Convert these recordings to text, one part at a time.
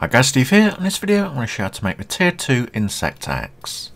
Hi guys, Steve here. In this video I'm going to show you how to make the tier 2 insect axe.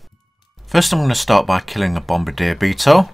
First I'm going to start by killing a bombardier beetle.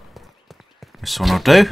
This one will do.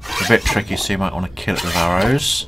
It's a bit tricky so you might want to kill it with arrows.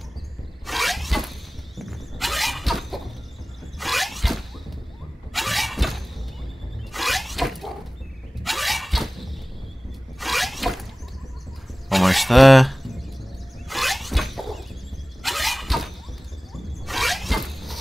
Almost there.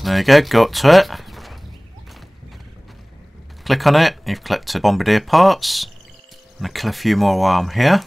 There you go, go up to it. Click on it, you've collected bombardier parts. I'm going to kill a few more while I'm here.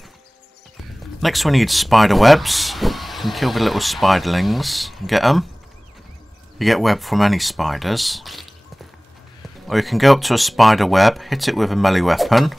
Next we need spider webs. You can kill the little spiderlings and get them. You get web from any spiders. Or you can go up to a spider web, hit it with a melee weapon,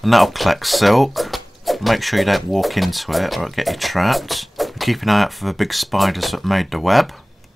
and that'll collect silk. Make sure you don't walk into it or it'll get you trapped. Keep an eye out for the big spiders that made the web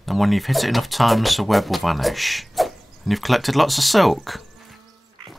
and when you've hit it enough times the web will vanish. And you've collected lots of silk.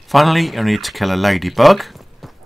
Finally you'll need to kill a ladybug,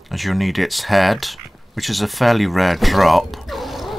as you'll need its head, which is a fairly rare drop.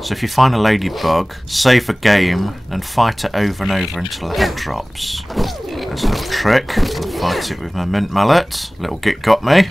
So if you find a ladybug, save the game and fight it over and over until the head drops. There's a little trick, I'll fight it with my mint mallet. Little git got me.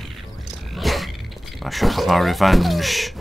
I shall have my revenge.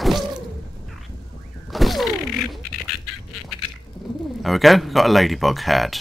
There we go, we've got a ladybug head.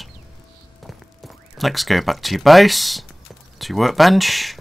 Next go back to your base, to your workbench,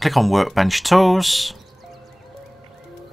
click on workbench tools,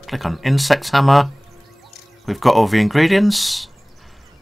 click on insect hammer, we've got all the ingredients,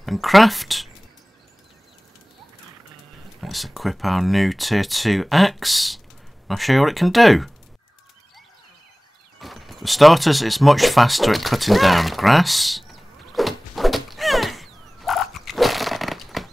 and craft. Let's equip our new tier 2 axe, I'll show you what it can do. For starters, it's much faster at cutting down grass.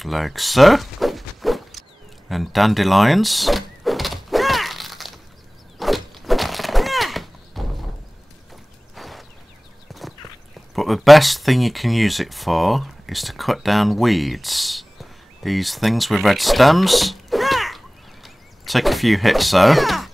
Like so. And dandelions. But the best thing you can use it for is to cut down weeds. These things with red stems. Take a few hits though.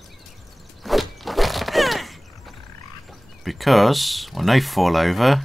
Because when they fall over,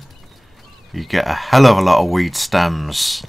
you get a hell of a lot of weed stems.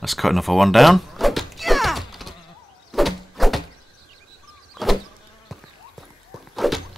Let's cut another one down.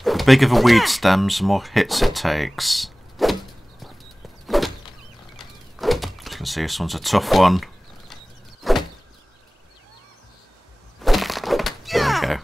The bigger the weed stems, the more hits it takes. As you can see, this one's a tough one. There we go.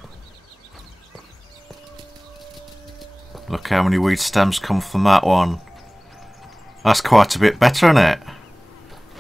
Look how many weed stems come from that one. That's quite a bit better, isn't it?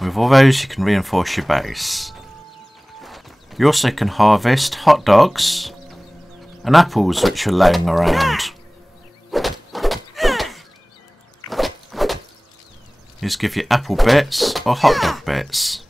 With all those you can reinforce your base. You also can harvest hot dogs and apples which are laying around. These give you apple bits or hot dog bits,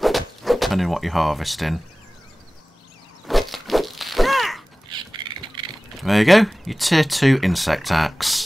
depending on what you're harvesting. There you go, your tier 2 insect axe.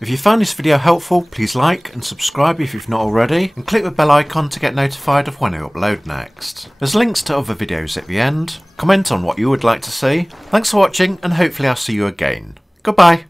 If you found this video helpful, please like and subscribe if you've not already, and click the bell icon to get notified of when I upload next. There's links to other videos at the end. Comment on what you would like to see. Thanks for watching, and hopefully I'll see you again. Goodbye!